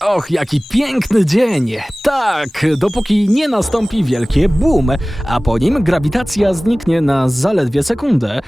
Och, jaki piękny dzień! Tak, dopóki nie nastąpi wielkie boom, a po nim grawitacja zniknie na zaledwie sekundę.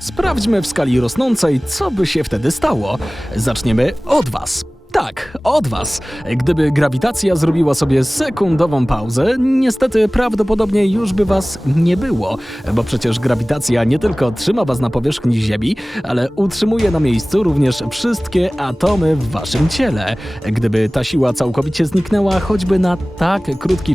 Sprawdźmy w skali rosnącej, co by się wtedy stało. Zaczniemy od Was. Tak, od Was. Gdyby grawitacja zrobiła sobie sekundową pauzę, niestety prawdopodobnie już by Was nie było, bo przecież grawitacja nie tylko trzyma Was na powierzchni Ziemi, ale utrzymuje na miejscu również wszystkie atomy w Waszym ciele. Gdyby ta siła całkowicie zniknęła choćby na tak krótki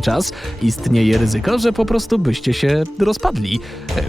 czas, istnieje ryzyko, że po prostu byście się rozpadli.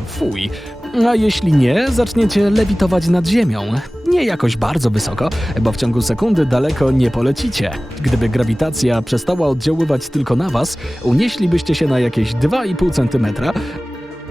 Fuj. A jeśli nie, zaczniecie lewitować nad ziemią. Nie jakoś bardzo wysoko, bo w ciągu sekundy daleko nie polecicie. Gdyby grawitacja przestała oddziaływać tylko na was, unieślibyście się na jakieś 2,5 cm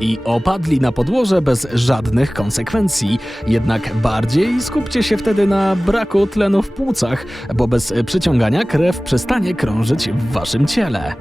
i opadli na podłoże bez żadnych konsekwencji. Jednak bardziej skupcie się wtedy na braku tlenu w płucach, bo bez przyciągania krew przestanie krążyć w waszym ciele.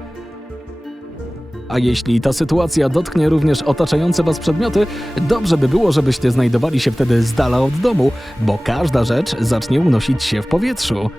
A jeśli ta sytuacja dotknie również otaczające was przedmioty, dobrze by było, żebyście znajdowali się wtedy z dala od domu, bo każda rzecz zacznie unosić się w powietrzu.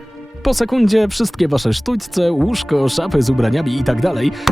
Po sekundzie wszystkie wasze sztućce, łóżko, szafy z ubraniami i tak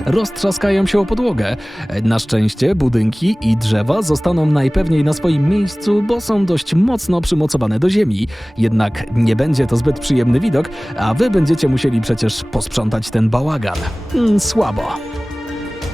roztrzaskają się o podłogę. Na szczęście budynki i drzewa zostaną najpewniej na swoim miejscu, bo są dość mocno przymocowane do ziemi. Jednak nie będzie to zbyt przyjemny widok, a wy będziecie musieli przecież posprzątać ten bałagan. Mm, słabo.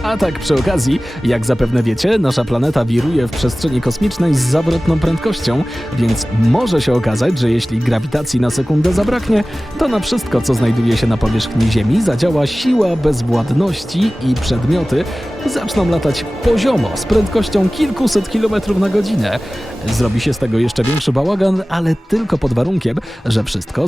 A tak przy okazji, jak zapewne wiecie, nasza planeta wiruje w przestrzeni kosmicznej z zawrotną prędkością, więc może się okazać, że jeśli grawitacji na sekundę zabraknie, to na wszystko, co znajduje się na powierzchni Ziemi, zadziała siła bezwładności i przedmioty zaczną latać poziomo z prędkością kilkuset kilometrów na godzinę. Zrobi się z tego jeszcze większy bałagan, ale tylko pod warunkiem, że wszystko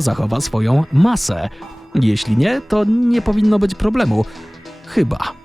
zachowa swoją masę. Jeśli nie, to nie powinno być problemu. Chyba.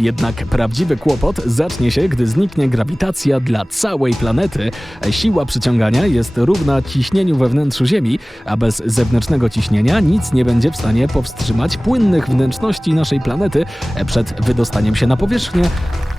Jednak prawdziwy kłopot zacznie się, gdy zniknie grawitacja dla całej planety. Siła przyciągania jest równa ciśnieniu we wnętrzu Ziemi, a bez zewnętrznego ciśnienia nic nie będzie w stanie powstrzymać płynnych wnętrzności naszej planety przed wydostaniem się na powierzchnię,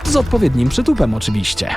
z odpowiednim przytupem oczywiście.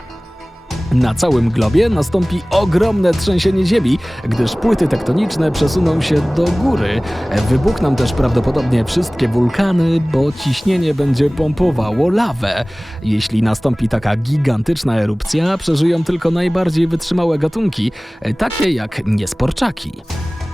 Na całym globie nastąpi ogromne trzęsienie ziemi, gdyż płyty tektoniczne przesuną się do góry. Wybuchną też prawdopodobnie wszystkie wulkany, bo ciśnienie będzie pompowało lawę. Jeśli nastąpi taka gigantyczna erupcja, przeżyją tylko najbardziej wytrzymałe gatunki, takie jak niesporczaki.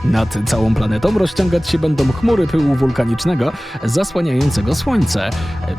Nad całą planetą rozciągać się będą chmury pyłu wulkanicznego zasłaniającego Słońce.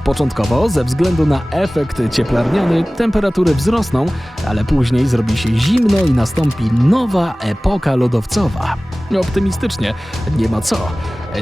Początkowo, ze względu na efekt cieplarniany, temperatury wzrosną, ale później zrobi się zimno i nastąpi nowa epoka lodowcowa. Optymistycznie, nie ma co.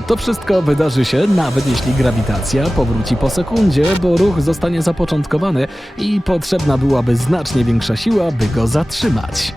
To wszystko wydarzy się, nawet jeśli grawitacja powróci po sekundzie, bo ruch zostanie zapoczątkowany i potrzebna byłaby znacznie większa siła, by go zatrzymać.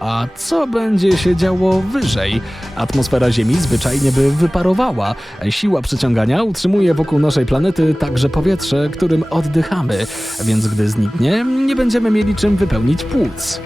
A co będzie się działo wyżej? Atmosfera Ziemi zwyczajnie by wyparowała. Siła przyciągania utrzymuje wokół naszej planety także powietrze, którym oddychamy, więc gdy zniknie, nie będziemy mieli czym wypełnić płuc.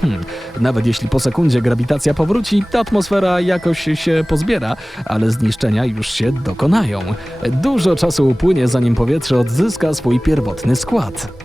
Hmm, nawet jeśli po sekundzie grawitacja powróci, ta atmosfera jakoś się pozbiera, ale zniszczenia już się dokonają. Dużo czasu upłynie, zanim powietrze odzyska swój pierwotny skład.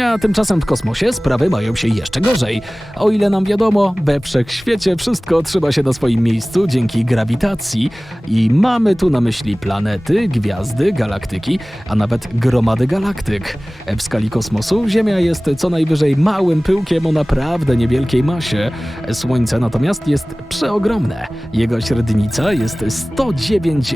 A tymczasem w kosmosie sprawy mają się jeszcze gorzej. O ile nam wiadomo, we wszechświecie wszystko trzyma się na swoim miejscu dzięki grawitacji i mamy tu na myśli planety, gwiazdy, galaktyki, a nawet gromady galaktyk. W skali kosmosu Ziemia jest co najwyżej małym pyłkiem o naprawdę niewielkiej masie. Słońce natomiast jest przeogromne. Jego średnica jest 109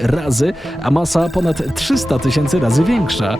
razy, a masa ponad 300 tysięcy razy większa.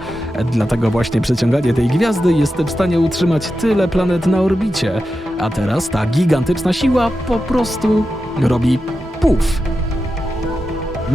Dlatego właśnie przeciąganie tej gwiazdy jest w stanie utrzymać tyle planet na orbicie. A teraz ta gigantyczna siła po prostu robi puf.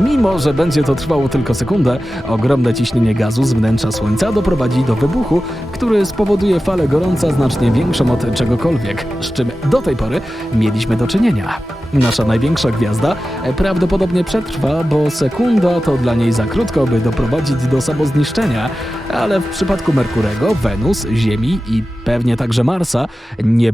Mimo, że będzie to trwało tylko sekundę, ogromne ciśnienie gazu z wnętrza Słońca doprowadzi do wybuchu, który spowoduje falę gorąca znacznie większą od czegokolwiek, z czym do tej pory mieliśmy do czynienia. Nasza największa gwiazda prawdopodobnie przetrwa, bo sekunda to dla niej za krótko, by doprowadzić do samozniszczenia, ale w przypadku Merkurego, Wenus, Ziemi i pewnie także Marsa nie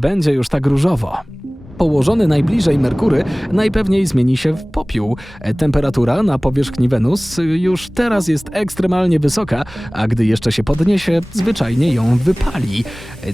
będzie już tak różowo. Położony najbliżej Merkury, najpewniej zmieni się w popiół. Temperatura na powierzchni Wenus już teraz jest ekstremalnie wysoka, a gdy jeszcze się podniesie, zwyczajnie ją wypali.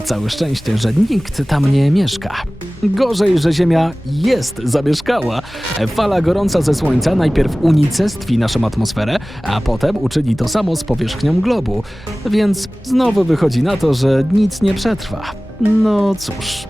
Całe szczęście, że nikt tam nie mieszka. Gorzej, że Ziemia jest zamieszkała. Fala gorąca ze Słońca najpierw unicestwi naszą atmosferę, a potem uczyni to samo z powierzchnią globu. Więc znowu wychodzi na to, że nic nie przetrwa. No cóż.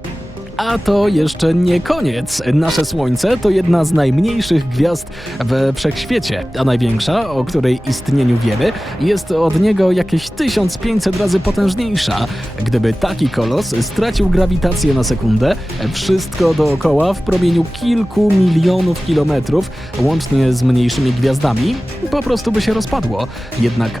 A to jeszcze nie koniec. Nasze Słońce to jedna z najmniejszych gwiazd we wszechświecie, a największa, o której istnieniu wiemy, jest od niego jakieś 1500 razy potężniejsza. Gdyby taki kolos stracił grawitację na sekundę, wszystko dookoła w promieniu kilku milionów kilometrów, łącznie z mniejszymi gwiazdami, po prostu by się rozpadło. Jednak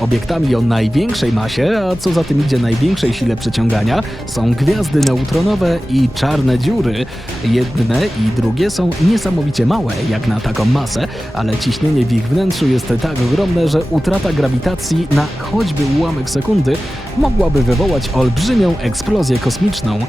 obiektami o największej masie, a co za tym idzie największej sile przyciągania, są gwiazdy neutronowe i czarne dziury. Jedne i drugie są niesamowicie małe, jak na taką masę, ale ciśnienie w ich wnętrzu jest tak ogromne, że utrata grawitacji na choćby ułamek sekundy mogłaby wywołać olbrzymią eksplozję kosmiczną.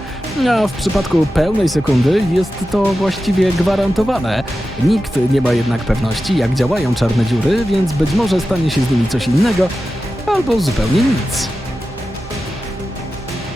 A w przypadku pełnej sekundy jest to właściwie gwarantowane. Nikt nie ma jednak pewności, jak działają czarne dziury, więc być może stanie się z nimi coś innego, albo zupełnie nic.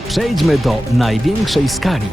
Przejdźmy do największej skali.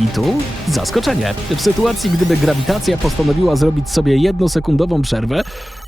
I tu zaskoczenie. W sytuacji, gdyby grawitacja postanowiła zrobić sobie jednosekundową przerwę,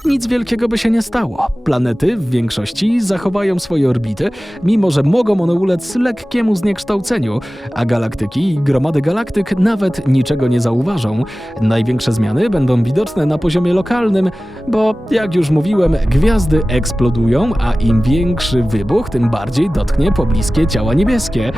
nic wielkiego by się nie stało. Planety w większości zachowają swoje orbity, mimo że mogą one ulec lekkiemu zniekształceniu, a galaktyki i gromady galaktyk nawet niczego nie zauważą. Największe zmiany będą widoczne na poziomie lokalnym, bo jak już mówiłem, gwiazdy eksplodują, a im większy wybuch, tym bardziej dotknie pobliskie ciała niebieskie.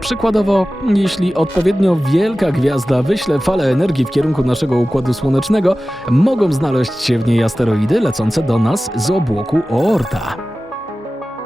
Przykładowo, jeśli odpowiednio wielka gwiazda wyśle falę energii w kierunku naszego układu słonecznego, mogą znaleźć się w niej asteroidy lecące do nas z obłoku Oorta.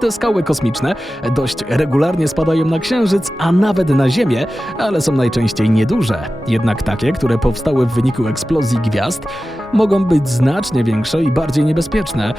Te skały kosmiczne dość regularnie spadają na Księżyc, a nawet na Ziemię, ale są najczęściej nieduże. Jednak takie, które powstały w wyniku eksplozji gwiazd, mogą być znacznie większe i bardziej niebezpieczne.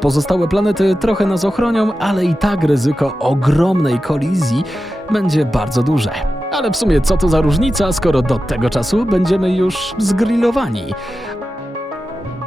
Pozostałe planety trochę nas ochronią, ale i tak ryzyko ogromnej kolizji będzie bardzo duże. Ale w sumie co to za różnica, skoro do tego czasu będziemy już zgrillowani.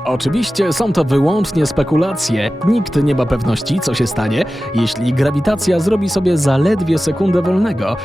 Oczywiście są to wyłącznie spekulacje. Nikt nie ma pewności, co się stanie, jeśli grawitacja zrobi sobie zaledwie sekundę wolnego.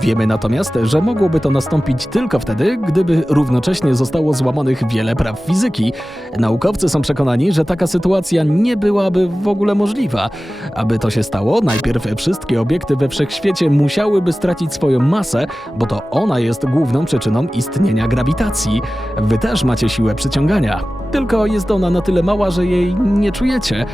Wiemy natomiast, że mogłoby to nastąpić tylko wtedy, gdyby równocześnie zostało złamanych wiele praw fizyki. Naukowcy są przekonani, że taka sytuacja nie byłaby w ogóle możliwa. Aby to się stało, najpierw wszystkie obiekty we wszechświecie musiałyby stracić swoją masę, bo to ona jest główną przyczyną istnienia grawitacji. Wy też macie siłę przyciągania. Tylko jest ona na tyle mała, że jej nie czujecie.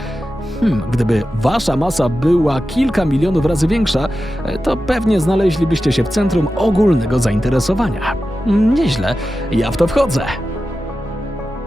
Hmm, gdyby wasza masa była kilka milionów razy większa, to pewnie znaleźlibyście się w centrum ogólnego zainteresowania. Nieźle, ja w to wchodzę.